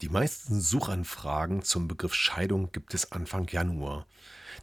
Die meisten Suchanfragen zum Begriff Scheidung gibt es Anfang Januar.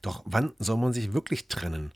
Doch wann soll man sich wirklich trennen?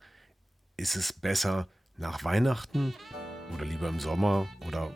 Ist es besser, nach Weihnachten oder lieber im Sommer oder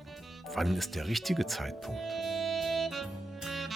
wann ist der richtige Zeitpunkt?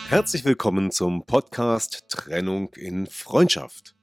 Herzlich willkommen zum Podcast Trennung in Freundschaft.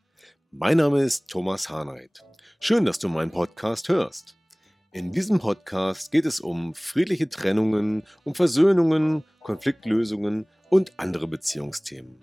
Mein Name ist Thomas Hahnreit. Schön, dass du meinen Podcast hörst. In diesem Podcast geht es um friedliche Trennungen, um Versöhnungen, Konfliktlösungen und andere Beziehungsthemen.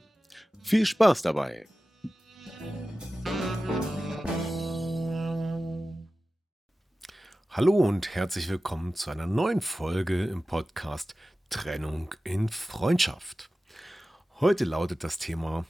Viel Spaß dabei! Hallo und herzlich willkommen zu einer neuen Folge im Podcast Trennung in Freundschaft. Heute lautet das Thema,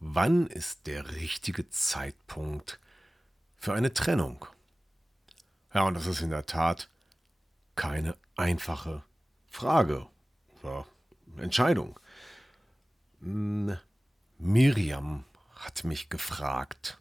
wann ist der richtige Zeitpunkt für eine Trennung? Ja, und das ist in der Tat keine einfache Frage oder Entscheidung. Hm, Miriam hat mich gefragt,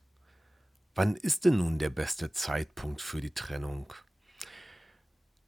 Wann ist denn nun der beste Zeitpunkt für die Trennung?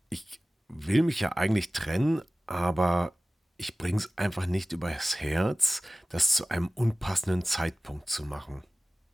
Ich will mich ja eigentlich trennen, aber ich bring's einfach nicht übers Herz, das zu einem unpassenden Zeitpunkt zu machen,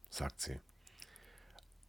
sagt sie.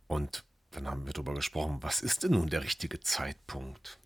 Und dann haben wir darüber gesprochen, was ist denn nun der richtige Zeitpunkt?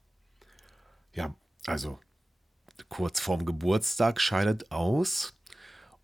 Ja, also kurz vorm Geburtstag scheidet aus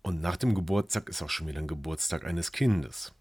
und nach dem Geburtstag ist auch schon wieder ein Geburtstag eines Kindes.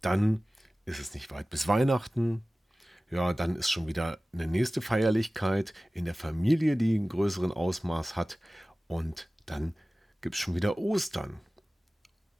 Dann ist es nicht weit bis Weihnachten. Ja, dann ist schon wieder eine nächste Feierlichkeit in der Familie, die einen größeren Ausmaß hat. Und dann gibt es schon wieder Ostern.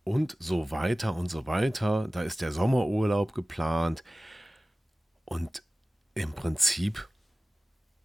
Und so weiter und so weiter. Da ist der Sommerurlaub geplant. Und im Prinzip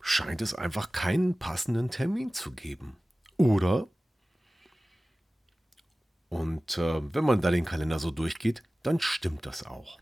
scheint es einfach keinen passenden Termin zu geben. Oder? Und äh, wenn man da den Kalender so durchgeht, dann stimmt das auch.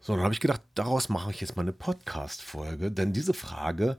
So, dann habe ich gedacht, daraus mache ich jetzt mal eine Podcast-Folge, denn diese Frage,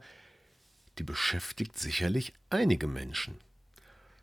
die beschäftigt sicherlich einige Menschen.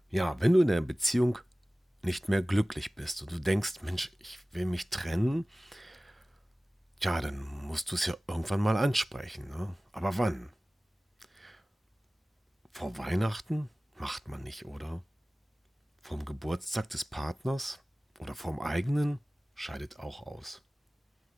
Ja, wenn du in der Beziehung nicht mehr glücklich bist und du denkst, Mensch, ich will mich trennen, ja, dann musst du es ja irgendwann mal ansprechen. Ne? Aber wann? Vor Weihnachten macht man nicht, oder? Vom Geburtstag des Partners? oder vom eigenen scheidet auch aus.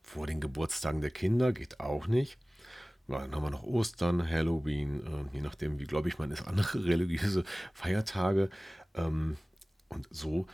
Vor den Geburtstagen der Kinder geht auch nicht. Dann haben wir noch Ostern, Halloween, äh, je nachdem, wie gläubig man ist, andere religiöse Feiertage. Ähm, und so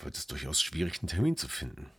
wird es durchaus schwierig, einen Termin zu finden.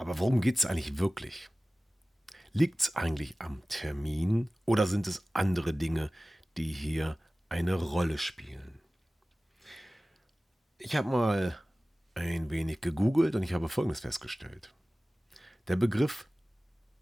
Aber worum geht es eigentlich wirklich? Liegt es eigentlich am Termin oder sind es andere Dinge, die hier eine Rolle spielen? Ich habe mal ein wenig gegoogelt und ich habe Folgendes festgestellt. Der Begriff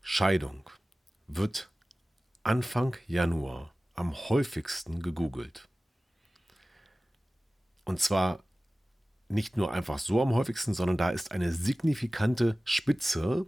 Scheidung wird Anfang Januar am häufigsten gegoogelt. Und zwar nicht nur einfach so am häufigsten, sondern da ist eine signifikante Spitze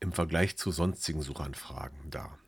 im Vergleich zu sonstigen Suchanfragen da.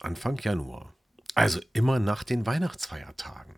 Anfang Januar. Also immer nach den Weihnachtsfeiertagen.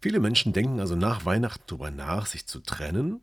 Viele Menschen denken also nach Weihnachten darüber nach, sich zu trennen,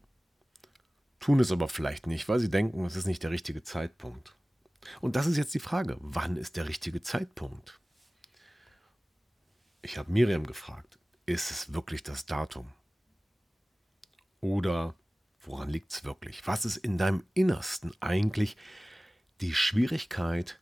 tun es aber vielleicht nicht, weil sie denken, es ist nicht der richtige Zeitpunkt. Und das ist jetzt die Frage, wann ist der richtige Zeitpunkt? Ich habe Miriam gefragt, ist es wirklich das Datum? Oder woran liegt es wirklich? Was ist in deinem Innersten eigentlich die Schwierigkeit,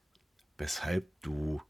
weshalb du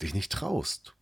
dich nicht traust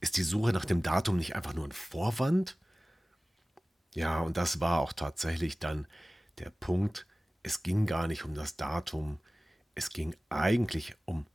ist die Suche nach dem Datum nicht einfach nur ein Vorwand? Ja, und das war auch tatsächlich dann der Punkt. Es ging gar nicht um das Datum. Es ging eigentlich um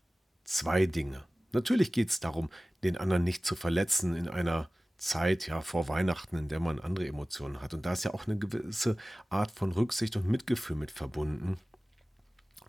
zwei Dinge. Natürlich geht es darum, den anderen nicht zu verletzen in einer Zeit ja vor Weihnachten, in der man andere Emotionen hat. Und da ist ja auch eine gewisse Art von Rücksicht und Mitgefühl mit verbunden.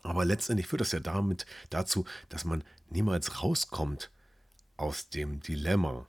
Aber letztendlich führt das ja damit dazu, dass man niemals rauskommt aus dem Dilemma.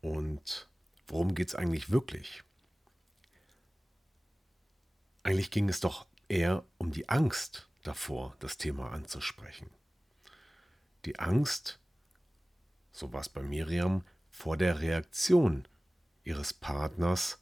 Und worum geht es eigentlich wirklich? Eigentlich ging es doch eher um die Angst davor, das Thema anzusprechen. Die Angst, so war es bei Miriam, vor der Reaktion ihres Partners.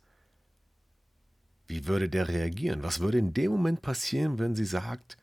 Wie würde der reagieren? Was würde in dem Moment passieren, wenn sie sagt,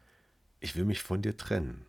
ich will mich von dir trennen?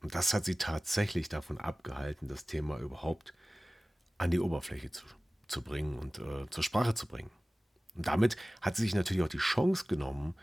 Und das hat sie tatsächlich davon abgehalten, das Thema überhaupt an die Oberfläche zu, zu bringen und äh, zur Sprache zu bringen. Und damit hat sie sich natürlich auch die Chance genommen,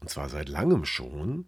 und zwar seit langem schon,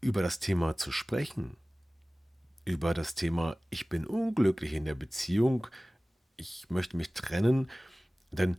über das Thema zu sprechen. Über das Thema, ich bin unglücklich in der Beziehung, ich möchte mich trennen, denn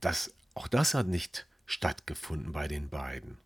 das, auch das hat nicht stattgefunden bei den beiden.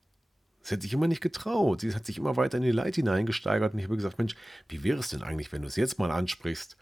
Sie hat sich immer nicht getraut. Sie hat sich immer weiter in die Leid hineingesteigert und ich habe gesagt, Mensch, wie wäre es denn eigentlich, wenn du es jetzt mal ansprichst?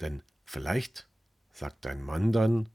Denn vielleicht sagt dein Mann dann,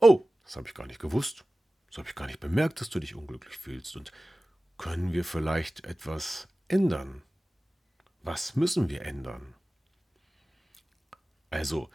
oh, das habe ich gar nicht gewusst. Das habe ich gar nicht bemerkt, dass du dich unglücklich fühlst. Und können wir vielleicht etwas ändern? Was müssen wir ändern? Also,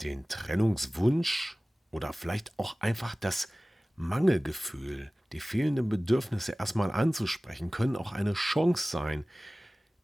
den Trennungswunsch oder vielleicht auch einfach das Mangelgefühl, die fehlenden Bedürfnisse erstmal anzusprechen, können auch eine Chance sein,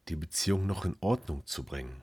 die Beziehung noch in Ordnung zu bringen.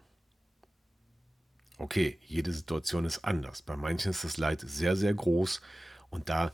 Okay, jede Situation ist anders. Bei manchen ist das Leid sehr, sehr groß und da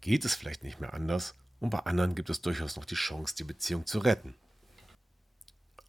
geht es vielleicht nicht mehr anders und bei anderen gibt es durchaus noch die Chance, die Beziehung zu retten.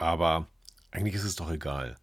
Aber eigentlich ist es doch egal.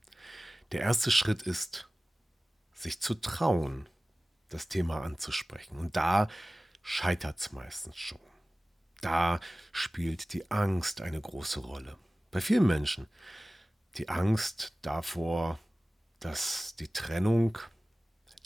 Der erste Schritt ist, sich zu trauen, das Thema anzusprechen. Und da scheitert es meistens schon. Da spielt die Angst eine große Rolle. Bei vielen Menschen. Die Angst davor, dass die Trennung,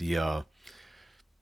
die ja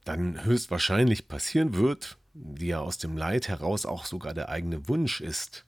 dann höchstwahrscheinlich passieren wird, die ja aus dem Leid heraus auch sogar der eigene Wunsch ist,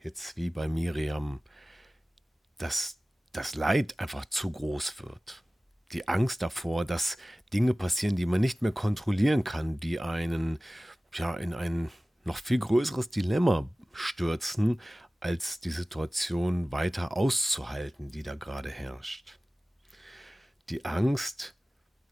jetzt wie bei Miriam, dass das Leid einfach zu groß wird. Die Angst davor, dass Dinge passieren, die man nicht mehr kontrollieren kann, die einen ja in ein noch viel größeres Dilemma stürzen, als die Situation weiter auszuhalten, die da gerade herrscht. Die Angst,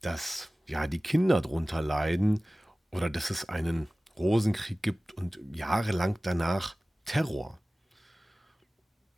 dass ja die Kinder drunter leiden oder dass es einen Rosenkrieg gibt und jahrelang danach Terror.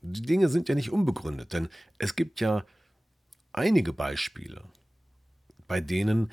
Die Dinge sind ja nicht unbegründet, denn es gibt ja einige Beispiele, bei denen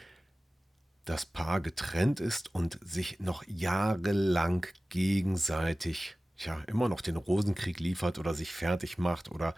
das Paar getrennt ist und sich noch jahrelang gegenseitig ja immer noch den Rosenkrieg liefert oder sich fertig macht oder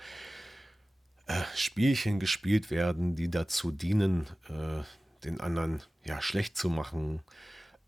äh, Spielchen gespielt werden, die dazu dienen, äh, den anderen ja schlecht zu machen,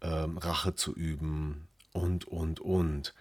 äh, Rache zu üben und und und.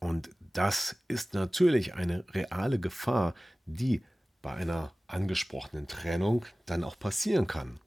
Und das ist natürlich eine reale Gefahr, die bei einer angesprochenen Trennung dann auch passieren kann.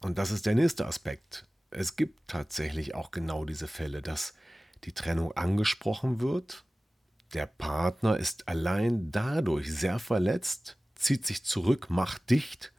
Und das ist der nächste Aspekt. Es gibt tatsächlich auch genau diese Fälle, dass die Trennung angesprochen wird, der Partner ist allein dadurch sehr verletzt, zieht sich zurück, macht dicht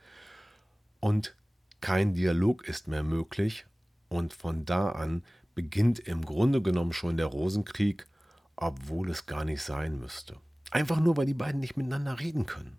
und kein Dialog ist mehr möglich und von da an beginnt im Grunde genommen schon der Rosenkrieg, obwohl es gar nicht sein müsste. Einfach nur, weil die beiden nicht miteinander reden können.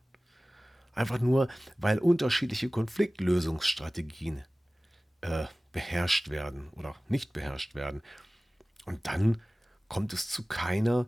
Einfach nur, weil unterschiedliche Konfliktlösungsstrategien äh, beherrscht werden oder nicht beherrscht werden. Und dann kommt es zu keiner,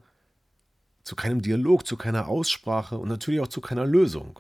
zu keinem Dialog, zu keiner Aussprache und natürlich auch zu keiner Lösung.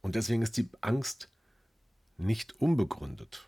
Und deswegen ist die Angst nicht unbegründet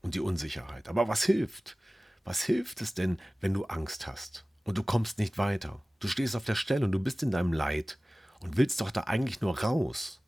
und die Unsicherheit. Aber was hilft? Was hilft es denn, wenn du Angst hast und du kommst nicht weiter? Du stehst auf der Stelle und du bist in deinem Leid und willst doch da eigentlich nur raus.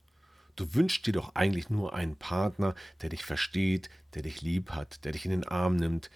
Du wünschst dir doch eigentlich nur einen Partner, der dich versteht, der dich lieb hat, der dich in den Arm nimmt,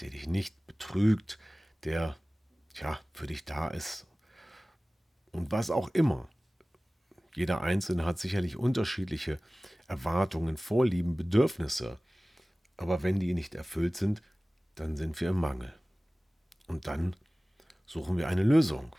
der dich nicht betrügt, der ja für dich da ist. Und was auch immer. Jeder Einzelne hat sicherlich unterschiedliche Erwartungen, Vorlieben, Bedürfnisse. Aber wenn die nicht erfüllt sind, dann sind wir im Mangel. Und dann suchen wir eine Lösung.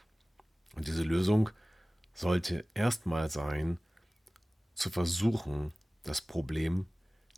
Und diese Lösung sollte erstmal sein, zu versuchen, das Problem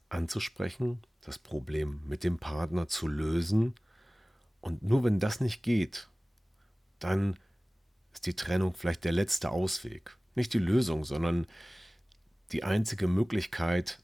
anzusprechen, das Problem mit dem Partner zu lösen. Und nur wenn das nicht geht, dann ist die Trennung vielleicht der letzte Ausweg. Nicht die Lösung, sondern die einzige Möglichkeit,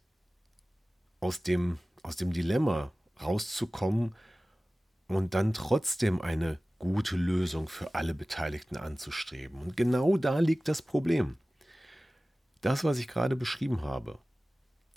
aus dem, aus dem Dilemma rauszukommen und dann trotzdem eine gute Lösung für alle Beteiligten anzustreben. Und genau da liegt das Problem. Das, was ich gerade beschrieben habe,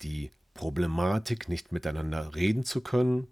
die Problematik, nicht miteinander reden zu können,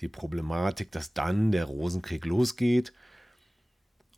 die Problematik, dass dann der Rosenkrieg losgeht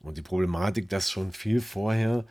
und die Problematik, dass schon viel vorher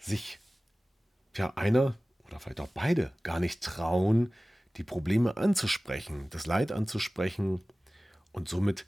sich ja einer oder vielleicht auch beide gar nicht trauen, die Probleme anzusprechen, das Leid anzusprechen und somit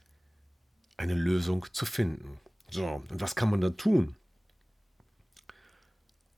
eine Lösung zu finden. So, und was kann man dann tun?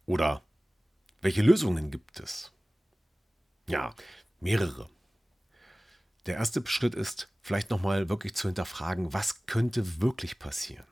Oder welche Lösungen gibt es? Ja, mehrere. Der erste Schritt ist, vielleicht nochmal wirklich zu hinterfragen, was könnte wirklich passieren?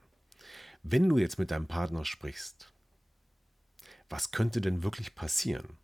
Wenn du jetzt mit deinem Partner sprichst, was könnte denn wirklich passieren?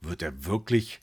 Wird er wirklich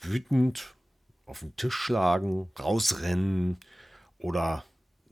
wütend auf den Tisch schlagen, rausrennen oder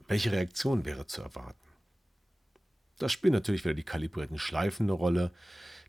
welche Reaktion wäre zu erwarten? Da spielen natürlich wieder die kalibrierten Schleifen eine Rolle,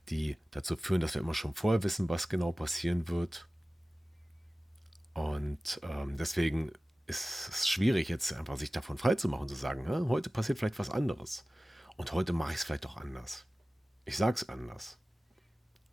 die dazu führen, dass wir immer schon vorher wissen, was genau passieren wird. Und ähm, deswegen ist es schwierig, jetzt einfach sich davon freizumachen zu sagen, heute passiert vielleicht was anderes. Und heute mache ich es vielleicht doch anders. Ich sage es anders.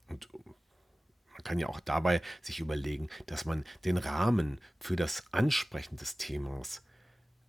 Und man kann ja auch dabei sich überlegen, dass man den Rahmen für das Ansprechen des Themas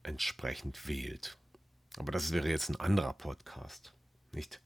entsprechend wählt. Aber das wäre jetzt ein anderer Podcast. Nicht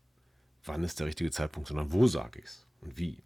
wann ist der richtige Zeitpunkt, sondern wo sage ich es und wie.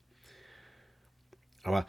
Aber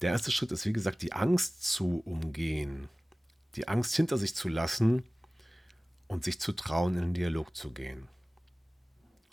der erste Schritt ist, wie gesagt, die Angst zu umgehen, die Angst hinter sich zu lassen und sich zu trauen, in den Dialog zu gehen.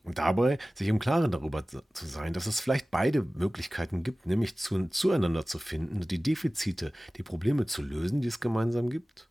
Und dabei sich im Klaren darüber zu sein, dass es vielleicht beide Möglichkeiten gibt, nämlich zu, zueinander zu finden, die Defizite, die Probleme zu lösen, die es gemeinsam gibt.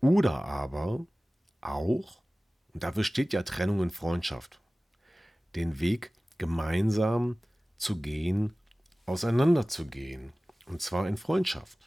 Oder aber auch, und dafür steht ja Trennung in Freundschaft, den Weg gemeinsam zu gehen, auseinanderzugehen. Und zwar in Freundschaft.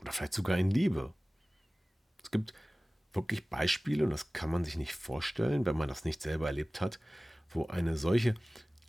Oder vielleicht sogar in Liebe. Es gibt wirklich Beispiele, und das kann man sich nicht vorstellen, wenn man das nicht selber erlebt hat, wo eine solche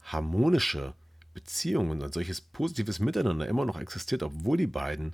harmonische Beziehung und ein solches positives Miteinander immer noch existiert, obwohl die beiden,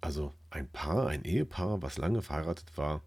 also ein Paar, ein Ehepaar, was lange verheiratet war,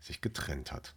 sich getrennt hat.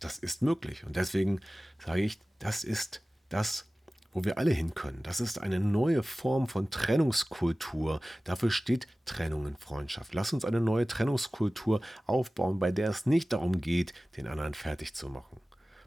Das ist möglich. Und deswegen sage ich, das ist das, wo wir alle hin können. Das ist eine neue Form von Trennungskultur. Dafür steht Trennung in Freundschaft. Lass uns eine neue Trennungskultur aufbauen, bei der es nicht darum geht, den anderen fertig zu machen.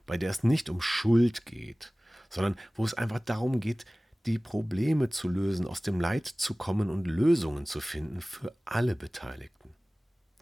Bei der es nicht um Schuld geht, sondern wo es einfach darum geht, die Probleme zu lösen, aus dem Leid zu kommen und Lösungen zu finden für alle Beteiligten.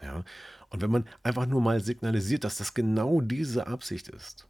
Ja? Und wenn man einfach nur mal signalisiert, dass das genau diese Absicht ist,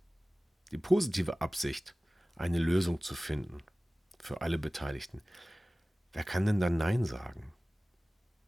die positive Absicht, eine Lösung zu finden für alle Beteiligten. Wer kann denn dann Nein sagen?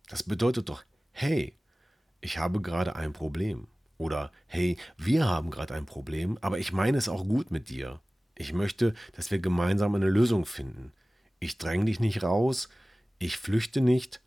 Das bedeutet doch, hey, ich habe gerade ein Problem. Oder hey, wir haben gerade ein Problem, aber ich meine es auch gut mit dir. Ich möchte, dass wir gemeinsam eine Lösung finden. Ich dränge dich nicht raus, ich flüchte nicht,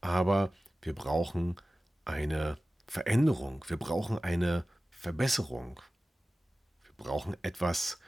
aber wir brauchen eine Veränderung, wir brauchen eine Verbesserung. Wir brauchen etwas,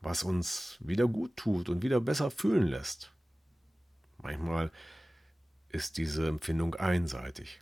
was uns wieder gut tut und wieder besser fühlen lässt. Manchmal ist diese Empfindung einseitig.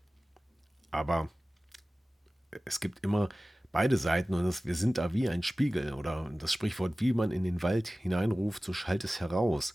Aber es gibt immer beide Seiten und das, wir sind da wie ein Spiegel oder das Sprichwort, wie man in den Wald hineinruft, so schallt es heraus,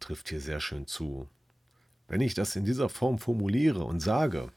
trifft hier sehr schön zu. Wenn ich das in dieser Form formuliere und sage,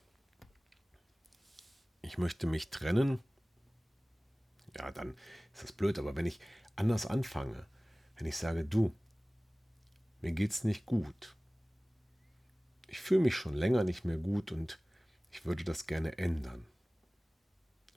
ich möchte mich trennen, ja, dann ist das blöd, aber wenn ich anders anfange, wenn ich sage, du, mir geht's nicht gut. Ich fühle mich schon länger nicht mehr gut und ich würde das gerne ändern.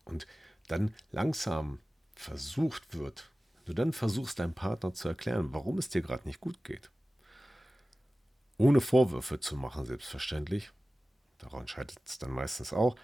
Und dann langsam versucht wird, du dann versuchst deinem Partner zu erklären, warum es dir gerade nicht gut geht. Ohne Vorwürfe zu machen, selbstverständlich. Daran scheitert es dann meistens auch.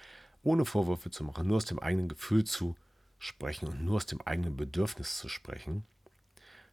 Ohne Vorwürfe zu machen, nur aus dem eigenen Gefühl zu sprechen und nur aus dem eigenen Bedürfnis zu sprechen,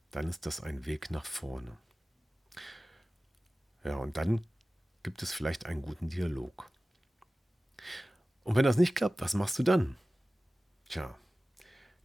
dann ist das ein Weg nach vorne. Ja, und dann gibt es vielleicht einen guten Dialog. Und wenn das nicht klappt, was machst du dann? Tja,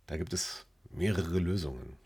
da gibt es mehrere Lösungen.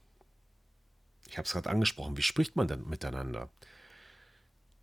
Ich habe es gerade angesprochen, wie spricht man dann miteinander?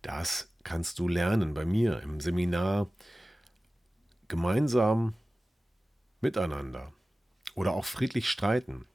Das kannst du lernen bei mir im Seminar gemeinsam miteinander oder auch friedlich streiten.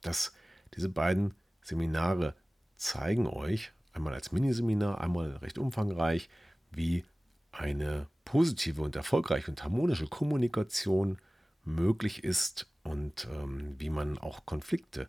Das, diese beiden Seminare zeigen euch, einmal als Miniseminar, einmal recht umfangreich, wie eine positive und erfolgreiche und harmonische Kommunikation möglich ist und ähm, wie man auch Konflikte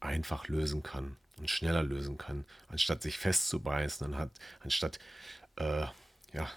einfach lösen kann und schneller lösen kann, anstatt sich festzubeißen, hat, anstatt äh, ja,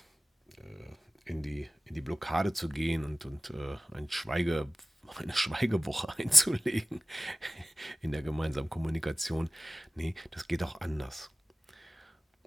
äh, in, die, in die Blockade zu gehen und, und äh, ein Schweige, eine Schweigewoche einzulegen in der gemeinsamen Kommunikation. Nee, das geht auch anders.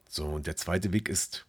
So, und der zweite Weg ist,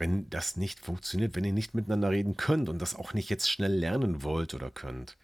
wenn das nicht funktioniert, wenn ihr nicht miteinander reden könnt und das auch nicht jetzt schnell lernen wollt oder könnt,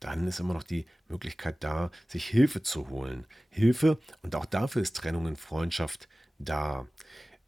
dann ist immer noch die Möglichkeit da, sich Hilfe zu holen. Hilfe, und auch dafür ist Trennung in Freundschaft da.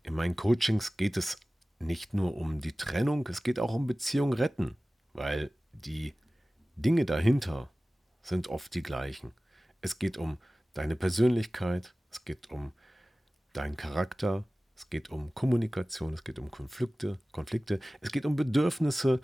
In meinen Coachings geht es nicht nur um die Trennung, es geht auch um Beziehung retten, weil die Dinge dahinter sind oft die gleichen. Es geht um deine Persönlichkeit, es geht um deinen Charakter, es geht um Kommunikation, es geht um Konflikte, Konflikte, es geht um Bedürfnisse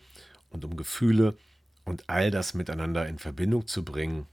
und um Gefühle und all das miteinander in Verbindung zu bringen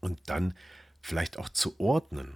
und dann vielleicht auch zu ordnen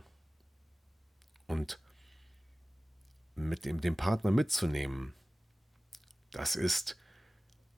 und mit dem, dem Partner mitzunehmen. Das ist,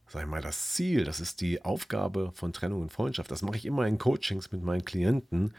sag ich mal, das Ziel, das ist die Aufgabe von Trennung und Freundschaft. Das mache ich immer in Coachings mit meinen Klienten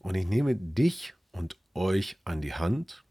und ich nehme dich und euch an die Hand.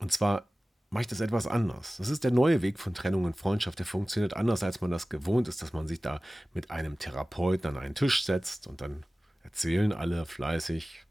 Und zwar mache ich das etwas anders. Das ist der neue Weg von Trennung und Freundschaft. Der funktioniert anders, als man das gewohnt ist, dass man sich da mit einem Therapeuten an einen Tisch setzt und dann erzählen alle fleißig.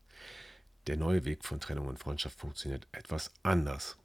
Der neue Weg von Trennung und Freundschaft funktioniert etwas anders.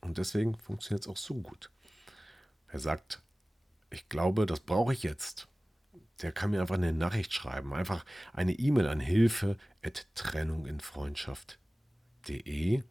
Und deswegen funktioniert es auch so gut. Wer sagt, ich glaube, das brauche ich jetzt, der kann mir einfach eine Nachricht schreiben. Einfach eine E-Mail an hilfe at trennunginfreundschaft.de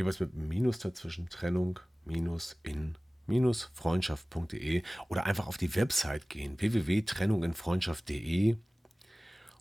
jeweils mit Minus dazwischen, Trennung, Minus, in, minus, freundschaft.de oder einfach auf die Website gehen, www.trennunginfreundschaft.de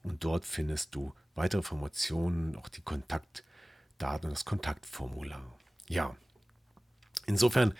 und dort findest du weitere Informationen, auch die Kontaktdaten und das Kontaktformular. Ja, insofern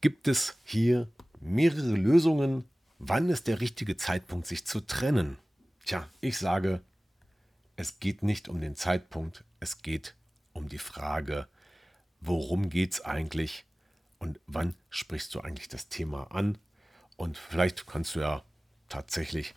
gibt es hier mehrere Lösungen. Wann ist der richtige Zeitpunkt, sich zu trennen? Tja, ich sage, es geht nicht um den Zeitpunkt, es geht um die Frage, worum geht es eigentlich und wann sprichst du eigentlich das Thema an. Und vielleicht kannst du ja tatsächlich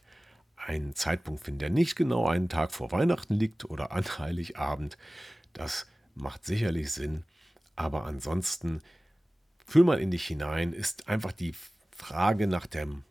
einen Zeitpunkt finden, der nicht genau einen Tag vor Weihnachten liegt oder an Heiligabend. Das macht sicherlich Sinn. Aber ansonsten, fühl mal in dich hinein, ist einfach die Frage nach dem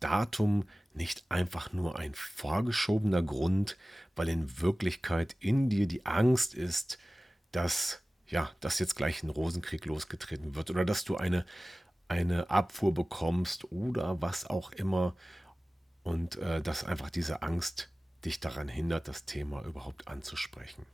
Datum nicht einfach nur ein vorgeschobener Grund, weil in Wirklichkeit in dir die Angst ist, dass ja, dass jetzt gleich ein Rosenkrieg losgetreten wird oder dass du eine, eine Abfuhr bekommst oder was auch immer. Und äh, dass einfach diese Angst dich daran hindert, das Thema überhaupt anzusprechen.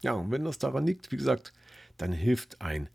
Ja, und wenn das daran liegt, wie gesagt, dann hilft ein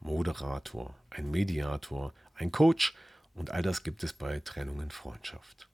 Moderator, ein Mediator, ein Coach und all das gibt es bei Trennung in Freundschaft.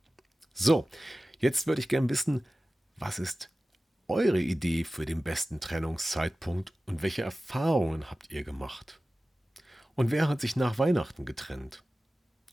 So, jetzt würde ich gerne wissen, was ist eure Idee für den besten Trennungszeitpunkt und welche Erfahrungen habt ihr gemacht? Und wer hat sich nach Weihnachten getrennt?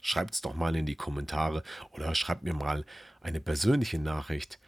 Schreibt es doch mal in die Kommentare oder schreibt mir mal eine persönliche Nachricht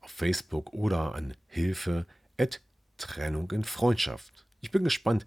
auf Facebook oder an Hilfe at Trennung in Freundschaft. Ich bin gespannt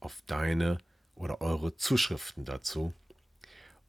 auf deine oder eure Zuschriften dazu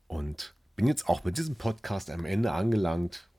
und bin jetzt auch mit diesem Podcast am Ende angelangt.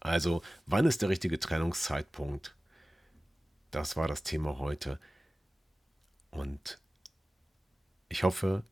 Also, wann ist der richtige Trennungszeitpunkt? Das war das Thema heute. Und ich hoffe,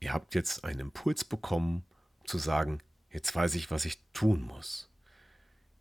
ihr habt jetzt einen Impuls bekommen, zu sagen, jetzt weiß ich, was ich tun muss.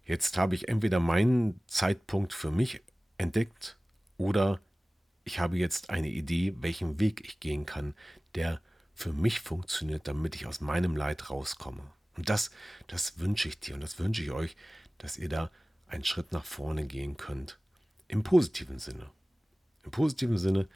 Jetzt habe ich entweder meinen Zeitpunkt für mich entdeckt oder ich habe jetzt eine Idee, welchen Weg ich gehen kann, der für mich funktioniert, damit ich aus meinem Leid rauskomme. Und das, das wünsche ich dir und das wünsche ich euch, dass ihr da einen Schritt nach vorne gehen könnt im positiven Sinne. Im positiven Sinne,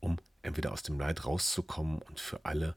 um entweder aus dem Leid rauszukommen und für alle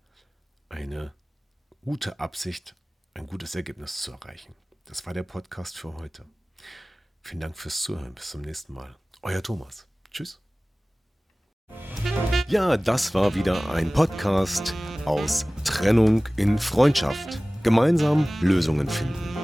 eine gute Absicht, ein gutes Ergebnis zu erreichen. das war der Podcast für heute. Vielen Dank fürs Zuhören. Bis zum nächsten Mal. Euer Thomas. Tschüss. Ja, das war wieder ein Podcast aus Trennung in Freundschaft. Gemeinsam Lösungen finden.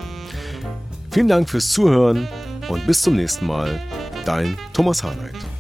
Vielen Dank fürs Zuhören und bis zum nächsten Mal. Dein Thomas Harnight.